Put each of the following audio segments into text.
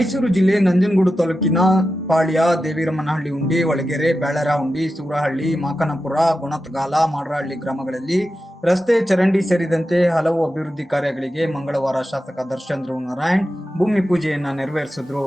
ಮೈಸೂರು ಜಿಲ್ಲೆ ನಂಜನಗೂಡು ತಾಲೂಕಿನ ಪಾಳ್ಯ ದೇವಿರಮ್ಮನಹಳ್ಳಿ ಉಂಡಿ ಒಳಗೆರೆ ಬ್ಯಾಳರಹುಂಡಿ ಸೂರಹಳ್ಳಿ, ಮಾಕನಪುರ, ಗುಣತ್ಗಾಲ ಮಾಡ್ರಹಳ್ಳಿ ಗ್ರಾಮಗಳಲ್ಲಿ ರಸ್ತೆ ಚರಂಡಿ ಸೇರಿದಂತೆ ಹಲವು ಅಭಿವೃದ್ಧಿ ಕಾರ್ಯಗಳಿಗೆ ಮಂಗಳವಾರ ಶಾಸಕ ದರ್ಶನ್ ಧ್ರುವ ನಾರಾಯಣ್ ಭೂಮಿ ಪೂಜೆಯನ್ನ ನೆರವೇರಿಸಿದ್ರು.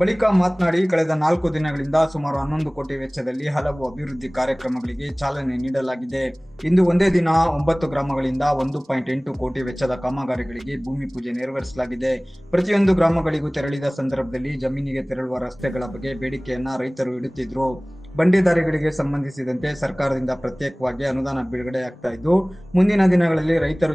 ಬಳಿಕ ಮಾತನಾಡಿ ಕಳೆದ ನಾಲ್ಕು ದಿನಗಳಿಂದ ಸುಮಾರು ಹನ್ನೊಂದು ಕೋಟಿ ವೆಚ್ಚದಲ್ಲಿ ಹಲವು ಅಭಿವೃದ್ಧಿ ಕಾರ್ಯಕ್ರಮಗಳಿಗೆ ಚಾಲನೆ ನೀಡಲಾಗಿದೆ. ಇಂದು ಒಂದೇ ದಿನ ಒಂಬತ್ತು ಗ್ರಾಮಗಳಿಂದ ಒಂದು ಪಾಯಿಂಟ್ ಎಂಟು ಕೋಟಿ ವೆಚ್ಚದ ಕಾಮಗಾರಿಗಳಿಗೆ ಭೂಮಿ ಪೂಜೆ ನೆರವೇರಿಸಲಾಗಿದೆ. ಪ್ರತಿಯೊಂದು ಗ್ರಾಮಗಳಿಗೂ ತೆರಳಿದ ಸಂದರ್ಭದಲ್ಲಿ ಜಮೀನಿಗೆ ತೆರಳುವ ರಸ್ತೆಗಳ ಬಗ್ಗೆ ಬೇಡಿಕೆಯನ್ನ ರೈತರು ಇಡುತ್ತಿದ್ರು. ಬಂಡಿ ದಾರಿಗಳಿಗೆ ಸಂಬಂಧಿಸಿದಂತೆ ಸರ್ಕಾರದಿಂದ ಪ್ರತ್ಯೇಕವಾಗಿ ಅನುದಾನ ಬಿಡುಗಡೆಯಾಗ್ತಾ ಇದ್ದು, ಮುಂದಿನ ದಿನಗಳಲ್ಲಿ ರೈತರು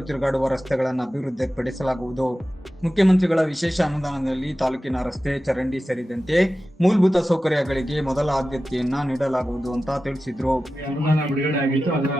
ತಿರುಗಾಡುವ ರಸ್ತೆಗಳನ್ನು ಅಭಿವೃದ್ಧಿಪಡಿಸಲಾಗುವುದು. ಮುಖ್ಯಮಂತ್ರಿಗಳ ವಿಶೇಷ ಅನುದಾನದಲ್ಲಿ ತಾಲೂಕಿನ ರಸ್ತೆ ಚರಂಡಿ ಸೇರಿದಂತೆ ಮೂಲಭೂತ ಸೌಕರ್ಯಗಳಿಗೆ ಮೊದಲ ಆದ್ಯತೆಯನ್ನ ನೀಡಲಾಗುವುದು ಅಂತ ತಿಳಿಸಿದ್ರು. ಅನುದಾನ ಬಿಡುಗಡೆ ಅದರ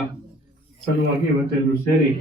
ಸಲುವಾಗಿ ಇವತ್ತೆಲ್ಲರೂ ಸೇರಿ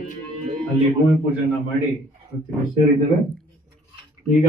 ಅಲ್ಲಿ ಭೂಮಿ ಮಾಡಿ ಸೇರಿದ್ದೇವೆ ಈಗ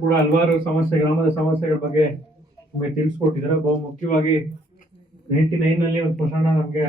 ಕೂಡ ಹಲವಾರು ಸಮಸ್ಯೆ, ಗ್ರಾಮದ ಸಮಸ್ಯೆಗಳ ಬಗ್ಗೆ ನಮಗೆ ತಿಳಿಸ್ಕೊಟ್ಟಿದ್ದಾರೆ. ಬಹು ಮುಖ್ಯವಾಗಿ ನೈಂಟಿ ನಲ್ಲಿ ಒಂದು ಸ್ಮಶಾನ ನಮಗೆ,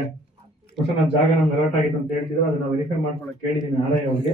ಸ್ಮಶಾನ ಜಾಗ ನಮ್ಗೆ ಅಲರ್ಟ್ ಆಗಿತ್ತು ಅಂತ ಹೇಳ್ತಿದ್ರು. ಅದನ್ನ ವೆರಿಫೈ ಮಾಡ್ಕೊಳಕ್ ಕೇಳಿದ್ದೀನಿ ಆರ್ ಅವ್ರಿಗೆ.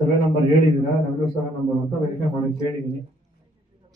ಸರ್ವೆ ನಂಬರ್ ಹೇಳಿದ್ದೀರಾ? ನಮ್ದು ಸರ್ವೆ ನಂಬರ್ ಅಂತ ವೆರಿಫೈ ಮಾಡಕ್ ಕೇಳಿದ್ದೀನಿ.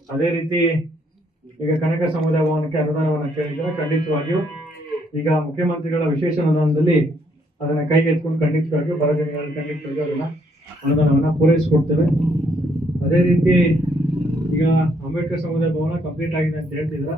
ಅದೇ ರೀತಿ ಈಗ ಕನಕ ಸಮುದಾಯ ಭವನಕ್ಕೆ ಅನುದಾನವನ್ನು ಕೇಳಿದ್ರೆ ಖಂಡಿತವಾಗಿಯೂ. ಈಗ ಮುಖ್ಯಮಂತ್ರಿಗಳ ವಿಶೇಷ ಅನುದಾನದಲ್ಲಿ ಅದನ್ನ ಕೈಗೆತ್ಕೊಂಡು ಖಂಡಿತವಾಗಿಯೂ ಬರ ದಿನಗಳಲ್ಲಿ ಖಂಡಿತವಾಗಿಯೂ ಅದನ್ನ ಅನುದಾನವನ್ನ ಪೂರೈಸಿಕೊಡ್ತೇವೆ. ಅದೇ ರೀತಿ ಈಗ ಅಂಬೇಡ್ಕರ್ ಸಮುದಾಯ ಭವನ ಕಂಪ್ಲೀಟ್ ಆಗಿದೆ ಅಂತ ಹೇಳ್ತಿದ್ರ.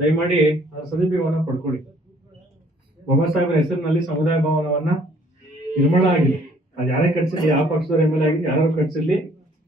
ದಯಮಾಡಿ ಅದರ ಸದುಪಯೋಗವನ್ನ ಪಡ್ಕೊಳ್ಳಿ. ಬಾಬಾ ಸಾಹೇಬರ ಹೆಸರಿನಲ್ಲಿ ಸಮುದಾಯ ಭವನವನ್ನ ನಿರ್ಮಾಣ ಆಗಿದೆ. ಅದು ಯಾರೇ ಕಟ್ಸಿರ್ಲಿ, ಯಾವ ಪಕ್ಷದವ್ರ ಎಂ ಎಲ್ ಆಗಿದೆ ಯಾರು ಕಟ್ಸಿರ್ಲಿ,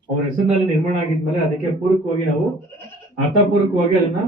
ಅವ್ರ ಹೆಸರಿನಲ್ಲಿ ನಿರ್ಮಾಣ ಆಗಿದ್ಮೇಲೆ ಅದಕ್ಕೆ ಪೂರಕವಾಗಿ ನಾವು ಅರ್ಥಪೂರ್ವಕವಾಗಿ ಅದನ್ನ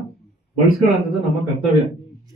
ಬಳಸ್ಕೊಳ್ಳೋಂಥದ್ದು ನಮ್ಮ ಕರ್ತವ್ಯ.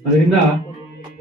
ಅದರಿಂದ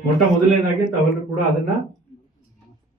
ಮೊಟ್ಟ ಮೊದಲನೇದಾಗಿ ತಾವೆಲ್ಲರೂ ಕೂಡ ಅದನ್ನ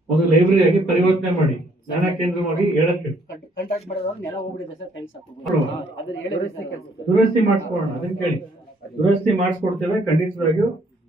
ಒಂದು ಲೈಬ್ರರಿಯಾಗಿ ಪರಿವರ್ತನೆ ಮಾಡಿ. ಜ್ಞಾನ ಕೇಂದ್ರವಾಗಿ ಹೇಳಕ್ಕೆ ಕಾಂಟ್ಯಾಕ್ಟ್ ಮಾಡಿದವಾಗ ನೆಲ ಹೋಗ್ಬಿಟ್ಟಿದೆ ಸರ್ ಟೈಲ್ಸ್ ಹೌದು. ಅದನ್ನ ಹೇಳಿದ್ರೆ ದುರಸ್ತಿ ಮಾಡಿಸ್ಕೊಳ್ಳೋಣ ಅದನ್ನ ಕೇಳಿ. ದುರಸ್ತಿ ಮಾಡಿಸ್ಕೊಡ್ತೇವೆ ಖಂಡಿತವಾಗಿಯೂ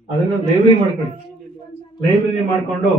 ಅದನ್ನ ಲೈಬ್ರರಿ ಮಾಡ್ಕೊಳ್ಳಿ. ಲೈಬ್ರರಿ ಮಾಡ್ಕೊಂಡು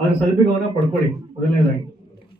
ಅದ್ರ ಸದುಪಯೋಗವನ್ನ ಪಡ್ಕೊಳ್ಳಿ ಮೊದಲನೇದಾಗಿ.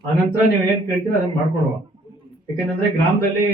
ಆನಂತರ ನೀವು ಏನ್ ಕೇಳ್ತೀರ ಅದನ್ನ ಮಾಡ್ಕೊಡುವ ಯಾಕಂದ್ರೆ ಗ್ರಾಮದಲ್ಲಿ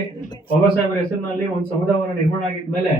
ಬಾಬಾ ಸಾಹೇಬರ ಹೆಸರಿನಲ್ಲಿ ಒಂದು ಸಮುದಾಯವನ್ನು ನಿರ್ಮಾಣ ಆಗಿದ್ಮೇಲೆ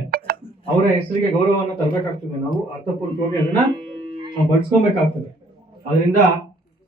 ಅವರ ಹೆಸರಿಗೆ ಗೌರವವನ್ನು ತರಬೇಕಾಗ್ತದೆ. ನಾವು ಅರ್ಥಪೂರ್ವಕವಾಗಿ ಅದನ್ನ ನಾವು ಬಳಸ್ಕೊಬೇಕಾಗ್ತದೆ. ಅದರಿಂದ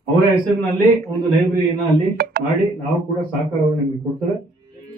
ಅವರ ಹೆಸರಿನಲ್ಲಿ ಒಂದು ಲೈಬ್ರರಿನ ಅಲ್ಲಿ ಮಾಡಿ ನಾವು ಕೂಡ ಸಹಕಾರವನ್ನು ನಿಮಗೆ ಕೊಡ್ತಾರೆ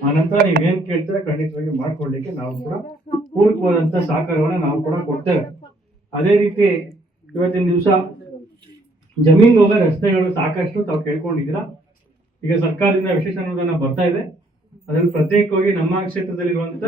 ಆ ನಂತರ ನೀವೇನ್ ಕೇಳ್ತೀರಾ ಖಂಡಿತವಾಗಿ ಮಾಡ್ಕೊಳ್ಲಿಕ್ಕೆ ನಾವು ಕೂಡ ಪೂರಕವಾದಂತ ಸಹಕಾರವನ್ನ ನಾವು ಕೂಡ ಕೊಡ್ತೇವೆ. ಅದೇ ರೀತಿ ಇವತ್ತಿನ ದಿವಸ ಜಮೀನ್ ಹೋಗ ರಸ್ತೆಗಳು ಸಾಕಷ್ಟು ತಾವು ಕೇಳ್ಕೊಂಡಿದ್ದೀರಾ. ಈಗ ಸರ್ಕಾರದಿಂದ ವಿಶೇಷ ಅನುದಾನ ಬರ್ತಾ ಇದೆ. ಅದನ್ನು ಪ್ರತ್ಯೇಕವಾಗಿ ನಮ್ಮ ಕ್ಷೇತ್ರದಲ್ಲಿರುವಂತ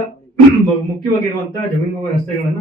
ಮುಖ್ಯವಾಗಿರುವಂತಹ ಮುಖ್ಯವಾಗಿರುವಂತ ಜಮೀನ್ ಹೋಗೋ ರಸ್ತೆಗಳನ್ನ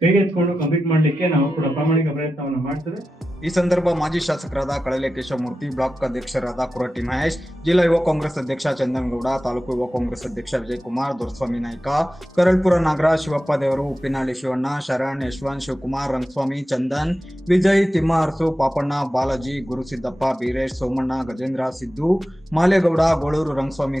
ಕಂಪ್ಲೀಟ್ ಮಾಡಲಿಕ್ಕೆ ನಾವು ಕೂಡ ಪ್ರಾಮಾಣಿಕ ಪ್ರಯತ್ನವನ್ನು ಮಾಡ್ತೇವೆ. ಈ ಸಂದರ್ಭ ಮಾಜಿ ಶಾಸಕರಾದ ಕಳಲೆ ಕೇಶವಮೂರ್ತಿ ಬ್ಲಾಕ್ ಅಧ್ಯಕ್ಷರಾದ ಕುರಟಿ ಮಹೇಶ್, ಜಿಲ್ಲಾ ಯುವ ಕಾಂಗ್ರೆಸ್ ಅಧ್ಯಕ್ಷ ಚಂದನಗೌಡ, ತಾಲೂಕು ಯುವ ಕಾಂಗ್ರೆಸ್ ಅಧ್ಯಕ್ಷ ವಿಜಯಕುಮಾರ್, ದೊರಸ್ವಾಮಿ ನಾಯ್ಕ ಕರಳ್ಪುರ ನಾಗರಾಜ್ ಶಿವಪ್ಪ ದೇವರು, ಉಪ್ಪಿನಹಳ್ಳಿ ಶಿವಣ್ಣ, ಶರಣ್, ಯಶವಂತ್ ಶಿವಕುಮಾರ್, ರಂಗಸ್ವಾಮಿ, ಚಂದನ್, ವಿಜಯ್ ತಿಮ್ಮ ಅರಸು ಪಾಪಣ್ಣ, ಬಾಲಾಜಿ, ಗುರುಸಿದ್ದಪ್ಪ ಬೀರೇಶ್ ಸೋಮಣ್ಣ, ಗಜೇಂದ್ರ, ಸಿದ್ದು, ಮಾಲೇಗೌಡ, ಗೋಳೂರು ರಂಗಸ್ವಾಮಿ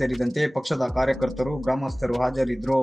ಸೇರಿದಂತೆ ಪಕ್ಷದ ಕಾರ್ಯಕರ್ತರು, ಗ್ರಾಮಸ್ಥರು ಹಾಜರಿದ್ದರು.